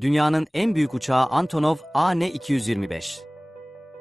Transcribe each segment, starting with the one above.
Dünyanın en büyük uçağı Antonov AN-225.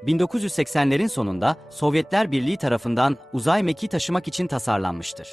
1980'lerin sonunda Sovyetler Birliği tarafından uzay mekiği taşımak için tasarlanmıştır.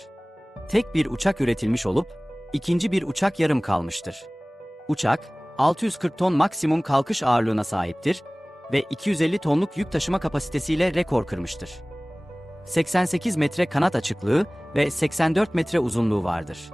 Tek bir uçak üretilmiş olup, ikinci bir uçak yarım kalmıştır. Uçak, 640 ton maksimum kalkış ağırlığına sahiptir ve 250 tonluk yük taşıma kapasitesiyle rekor kırmıştır. 88 metre kanat açıklığı ve 84 metre uzunluğu vardır.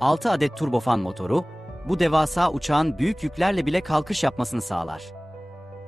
6 adet turbofan motoru, bu devasa uçağın büyük yüklerle bile kalkış yapmasını sağlar.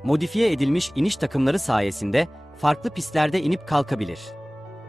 Modifiye edilmiş iniş takımları sayesinde farklı pistlerde inip kalkabilir.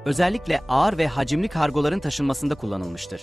Özellikle ağır ve hacimli kargoların taşınmasında kullanılmıştır.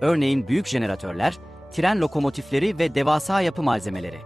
Örneğin büyük jeneratörler, tren lokomotifleri ve devasa yapı malzemeleri.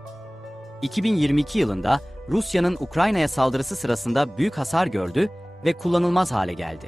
2022 yılında Rusya'nın Ukrayna'ya saldırısı sırasında büyük hasar gördü ve kullanılmaz hale geldi.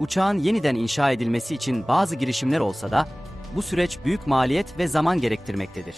Uçağın yeniden inşa edilmesi için bazı girişimler olsa da bu süreç büyük maliyet ve zaman gerektirmektedir.